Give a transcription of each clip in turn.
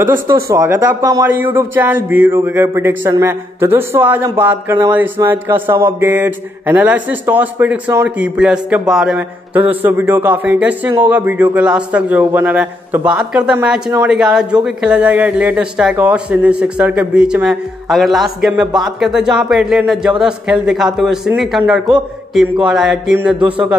तो दोस्तों, स्वागत है आपका हमारे YouTube channel B cricket prediction में। तो दोस्तों, आज हम बात करने वाले इस मैच का सब अपडेट्स एनालिसिस टॉस प्रिडिक्शन और की प्लेयर्स के बारे में। तो दोस्तों, वीडियो काफ़ी इंटरेस्टिंग होगा। वीडियो के लास्ट तक जो बना रहे। तो बात करते हैं मैच नंबर ग्यारह, जो कि खेला जाएगा एडलेट स्टैक और सिडनी सिक्सर के बीच में। अगर लास्ट गेम में बात करते हैं, जहाँ पर एडलेट ने ज़बरदस्त खेल दिखाते हुए सिडनी थंडर को टीम को हराया। टीम ने 200 का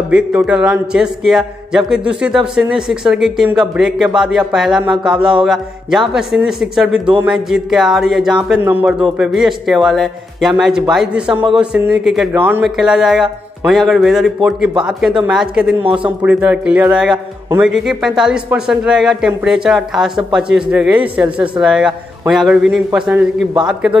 बिग टोटल रन चेस किया, जबकि दूसरी तरफ़ सिडनी सिक्सर की टीम का ब्रेक के बाद यह पहला मुकाबला होगा। जहाँ पे सिडनी सिक्सर भी दो मैच जीत के आ रही है जहाँ पे नंबर दो पे भी स्टेबल है। यह मैच 22 दिसंबर को सिडनी क्रिकेट ग्राउंड में खेला जाएगा। वहीं अगर वेदर रिपोर्ट की बात करें तो मैच के दिन मौसम पूरी तरह क्लियर रहेगा। ह्यूमिडिटी 45 परसेंट रहेगा टेम्परेचर अट्ठाईस से पच्चीस डिग्री सेल्सियस रहेगा। वहीं अगर विनिंग परसेंटेज की बात करें तो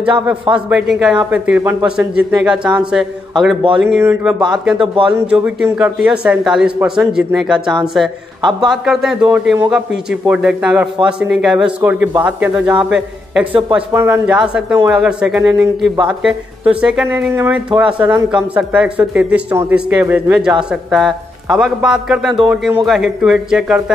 जहाँ पे फ़र्स्ट बैटिंग का यहाँ पे तिरपन परसेंट जीतने का चांस है। अगर बॉलिंग यूनिट में बात करें तो बॉलिंग जो भी टीम करती है, सैंतालीस परसेंट जीतने का चांस है। अब बात करते हैं दोनों टीमों का पिच रिपोर्ट देखते हैं। अगर फ़र्स्ट इनिंग का एवरेज स्कोर की बात करें तो जहाँ पे 155 रन जा सकते हैं, वहीं अगर सेकंड इनिंग की बात करें तो सेकंड इनिंग में थोड़ा सा रन कम सकता है, एक सौ के एवरेज में जा सकता है। अब अगर बात करते हैं, दोनों टीमों का हिट टू हिट चेक करते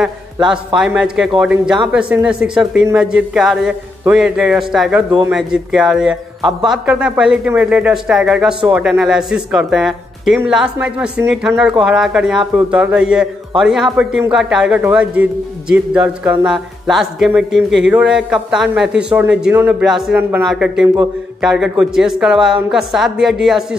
हैं। लास्ट फाइव मैच के अकॉर्डिंग जहाँ पे सिन्ने सिक्सर तीन मैच जीत के आ रही है तो ये टाइगर दो मैच जीत के आ रही है। अब बात करते हैं, पहली टीम एटलेटर्स टाइगर का शॉर्ट एनालिसिस करते हैं। टीम लास्ट मैच में सिनी थंडर को हराकर यहाँ पे उतर रही है और यहाँ पर टीम का टारगेट होगा जीत जीत दर्ज करना। लास्ट गेम में टीम के हीरो रहे कप्तान मैथी शोर ने, जिन्होंने बयासी रन बनाकर टीम को टारगेट को चेस करवाया। उनका साथ दिया डी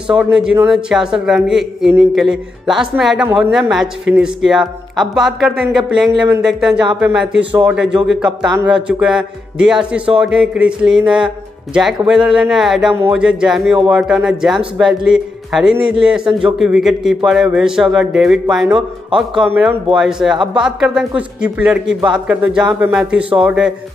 शोर ने, जिन्होंने छियासठ रन की इनिंग के लिए लास्ट में एडम हॉल ने मैच फिनिश किया। अब बात करते हैं इनके प्लेइंग इलेवन, देखते हैं जहाँ पे मैथी शॉर्ट है, जो कि कप्तान रह चुके हैं। डी शॉर्ट है क्रिसलिन है, जैक वेदरलैंड है, एडम होज है, जैमी ओवर्टन है, जेम्स बैडली हैरी नीलेसन जो कि विकेट कीपर है वेशगर डेविड पाइनो और कॉमेरन बॉयस है। अब बात करते हैं कुछ की प्लेयर की बात करते हैं, जहाँ पे मैथ्यू शॉर्ट है,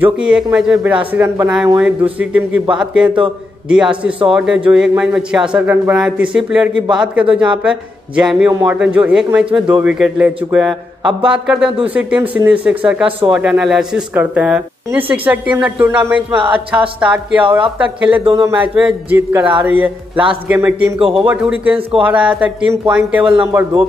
जो कि एक मैच में बिरासी रन बनाए हुए हैं। दूसरी टीम की बात करें तो डी आर शॉर्ट है, जो एक मैच में छियासठ रन बनाए तीसरी प्लेयर की बात करें तो जहाँ पे जैमी मॉडर्न जो एक मैच में दो विकेट ले चुके हैं। अब बात करते हैं दूसरी टीम सिनी सिक्सर का शॉर्ट एनालिसिस करते हैं। सिनी सिक्सर टीम ने टूर्नामेंट में अच्छा स्टार्ट किया और अब तक खेले दोनों मैच में जीत कर आ रही है। लास्ट गेम में टीम को होवर्ट हुरिकेन्स को हराया था। टीम पॉइंट टेबल नंबर दो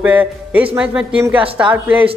पे इस मैच में टीम का स्टार प्लेयर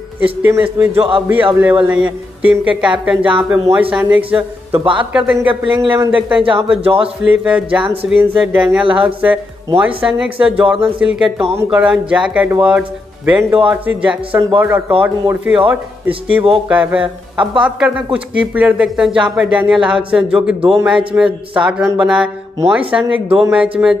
स्टीव स्मिथ जो अभी अवेलेबल नहीं है। टीम के कैप्टन जहाँ पे मोइस एनिक्स तो बात करते हैं इनके प्लेइंग इलेवन देखते हैं जहाँ पे जॉर्ज फ्लिप है जैम्स विंस है डैनियल हक्स है मोइस एनिक्स है जॉर्डन सिल्क है Tom Curran Jack Edwards Ben Dwarshuis, Jackson Bird और टॉड मोर्फी और स्टीव ओ कैफ है अब बात करते हैं कुछ की प्लेयर देखते हैं, जहाँ पे डैनियल हक्स है, जो कि दो मैच में साठ रन बनाए। मोइस सैनिक दो मैच में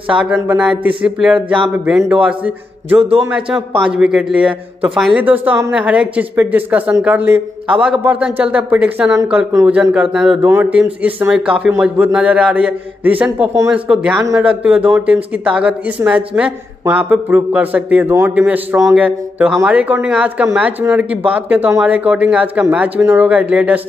साठ रन बनाए। तीसरी प्लेयर जहाँ पे बेन डोआर्सी, जो दो मैच में पाँच विकेट लिए तो फाइनली दोस्तों, हमने हर एक चीज़ पे डिस्कशन कर ली। अब आगे बढ़ते हैं, चलते हैं प्रिडिक्शन एंड कंक्लूजन करते हैं। तो दोनों टीम्स इस समय काफ़ी मज़बूत नज़र आ रही है। रिसेंट परफॉर्मेंस को ध्यान में रखते हुए दोनों टीम्स की ताकत इस मैच में वहाँ पे प्रूव कर सकती है, दोनों टीमें स्ट्रांग है। तो हमारे अकॉर्डिंग आज का मैच विनर की बात करें तो हमारे अकॉर्डिंग आज का मैच विनर होगा लेटेस्ट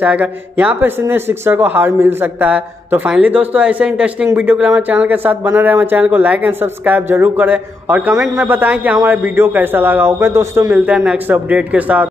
टाइगर यहाँ पे सीनियर सिक्सर को हार मिल सकता है। तो फाइनली दोस्तों, ऐसे इंटरेस्टिंग वीडियो के लिए हमारे चैनल के साथ बना रहे। हमारे चैनल को लाइक एंड सब्सक्राइब ज़रूर करें। और कमेंट में बताएँ कि हमारा वीडियो कैसा लगा होगा। दोस्तों, मिलते हैं नेक्स्ट अपडेट के साथ।